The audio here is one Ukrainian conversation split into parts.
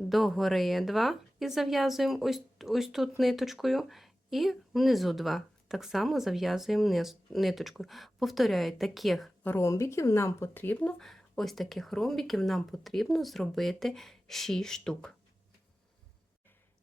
догори 2 і зав'язуємо ось, ось тут ниточкою, і внизу 2. Так само зав'язуємо ниточкою. Повторяю, таких ромбиків нам потрібно, ось таких ромбиків нам потрібно зробити 6 штук.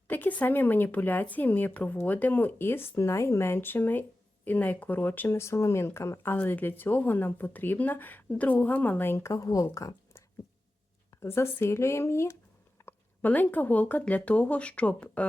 Такі самі маніпуляції ми проводимо із найменшими і найкоротшими соломинками, але для цього нам потрібна друга маленька голка. Засилюємо її. Маленька голка для того, щоб е,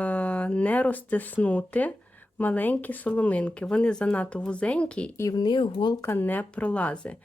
не розтиснути маленькі соломинки. Вони занадто вузенькі і в них голка не пролазить.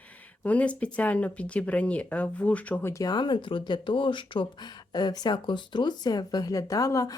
Вони спеціально підібрані е, вужчого діаметру для того, щоб е, вся конструкція виглядала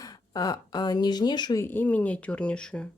ніжнішою і мініатюрнішою.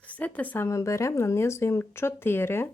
Все те саме беремо, нанизуємо 4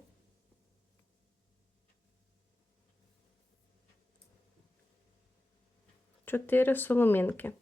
4 соломинки.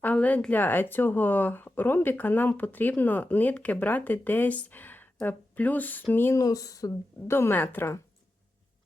Але для цього ромбіка нам потрібно нитки брати десь е, плюс-мінус до метра.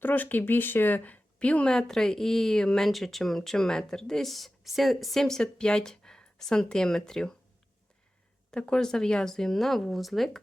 Трошки більше пів метра і менше, чим, чим метр. Десь 75 сантиметрів. Також зав'язуємо на вузлик.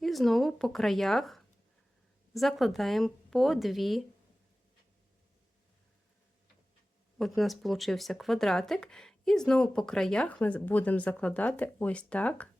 І знову по краях закладаємо по дві. От у нас получився квадратик, і знову по краях ми будемо закладати ось так.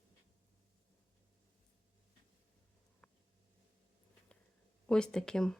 Ось таким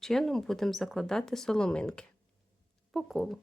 чином будемо закладати соломинки по колу.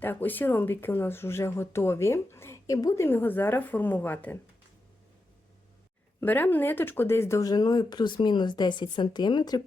Так, усі ромбики у нас вже готові, і будемо його зараз формувати. Беремо ниточку десь довжиною плюс-мінус 10 см,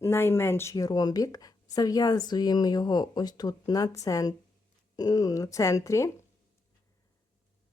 найменший ромбік, зав'язуємо його ось тут ну, на центрі,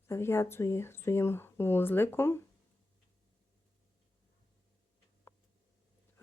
зав'язуємо вузликом.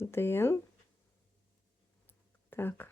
Один. Так,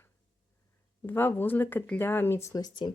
два вузлики для міцності.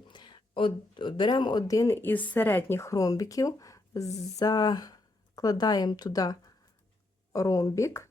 От, беремо один із середніх ромбиків, закладаємо туди ромбик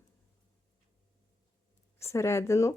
всередину,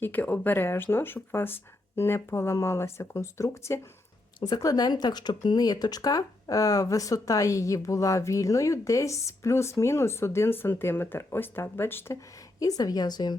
тільки обережно, щоб у вас не поламалася конструкція. Закладаємо так, щоб ниточка, е, висота її була вільною, десь плюс-мінус 1 см. Ось так, бачите? І зав'язуємо.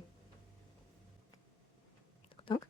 Так.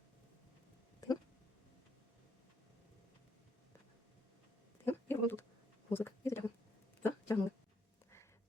Так. І робимо.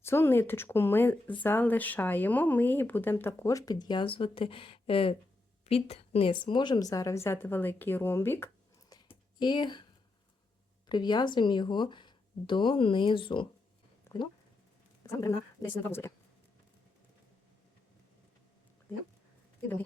Цю ниточку ми залишаємо, ми її будемо також підв'язувати е, під низ. Можемо зараз взяти великий ромбік і прив'язуємо його донизу. Беремо.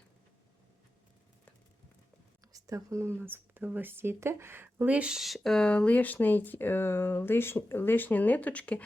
Ось так воно у нас буде висіти. Лиш, е, лишний, е, лиш, лишні ниточки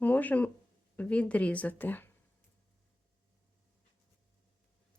можемо відрізати.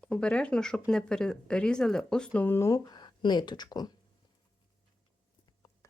Обережно, щоб не перерізали основну ниточку.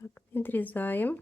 Так, відрізаємо.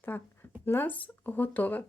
Так, у нас готове.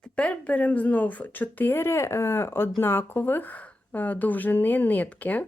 Тепер беремо знов 4 е, однакових е, довжини нитки.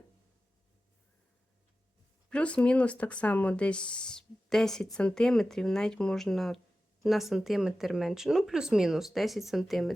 Плюс-мінус так само десь 10 см, навіть можна на сантиметр менше. Ну, плюс-мінус 10 см.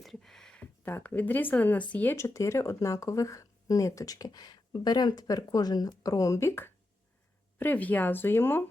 Так, відрізали у нас є 4 однакових ниточки. Беремо тепер кожен ромбік, прив'язуємо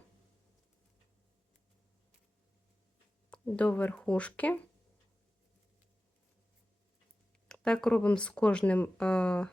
до верхушки. Так робимо з кожним е,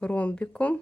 ромбіком.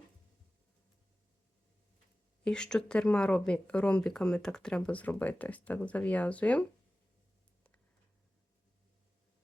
І з чотирма ромбі, ромбіками так треба зробити. Ось так зав'язуємо.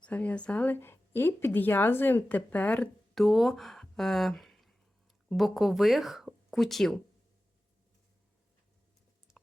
Зав'язали. І підв'язуємо тепер до е, бокових кутів.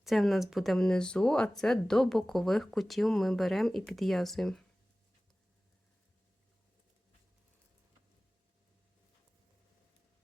Це в нас буде внизу, а це до бокових кутів ми беремо і підв'язуємо.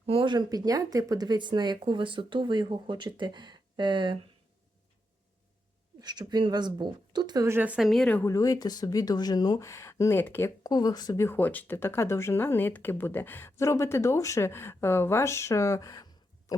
Можемо підняти і подивитися, на яку висоту ви його хочете, е, щоб він у вас був. Тут ви вже самі регулюєте собі довжину нитки, яку ви собі хочете. Така довжина нитки буде. Зробите довше, е, ваш е,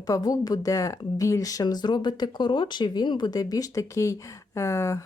павук буде більшим. Зробите коротший, він буде більш такий е,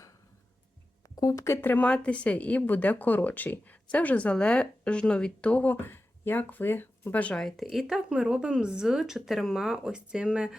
кубки триматися і буде коротший. Це вже залежно від того, як ви бажаєте. І так ми робимо з чотирма ось цими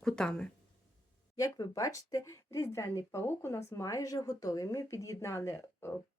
кутами. Як ви бачите, різдвяний паук у нас майже готовий. Ми під'єднали е,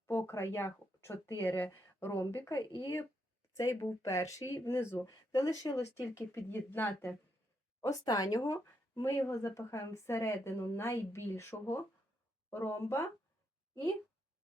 по краях 4 ромбіка, і цей був перший внизу. Залишилось тільки під'єднати останнього. Ми його запихаємо всередину найбільшого ромба і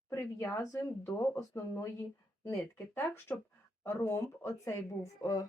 прив'язуємо до основної нитки, так, щоб ромб, оцей був е,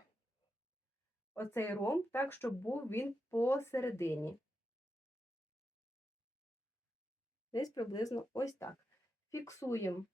оцей ромб, так, щоб був він посередині. Десь приблизно ось так. Фіксуємо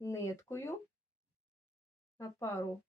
ниткою на пару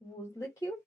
вузликів.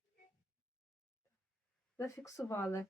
Зафіксували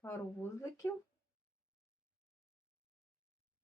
пару вузликів.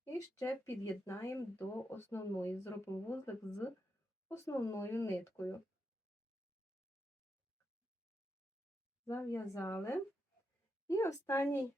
І ще під'єднаємо до основної. Зробимо вузлик з основною ниткою. Зав'язали. І останній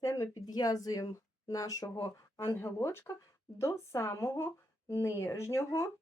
це ми підв'язуємо нашого ангелочка до самого нижнього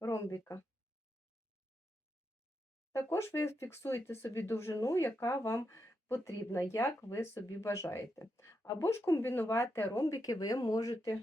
ромбіка. Також ви фіксуєте собі довжину, яка вам потрібна, як ви собі бажаєте. Або ж комбінувати ромбики ви можете.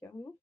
Тягну.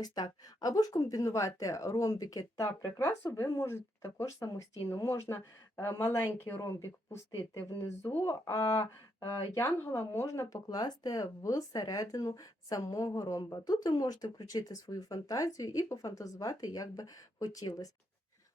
Ось так. Або ж комбінувати ромбики та прикрасу ви можете також самостійно. Можна е, маленький ромбік пустити внизу, а е, янгола можна покласти всередину самого ромба. Тут ви можете включити свою фантазію і пофантазувати, як би хотілося.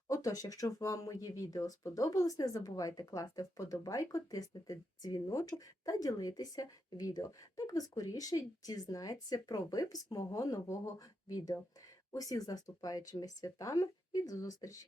Отож, якщо вам моє відео сподобалось, не забувайте класти вподобайку, тиснути дзвіночок та ділитися відео. Так ви скоріше дізнаєтеся про випуск мого нового відео. Усіх з наступаючими святами і до зустрічі!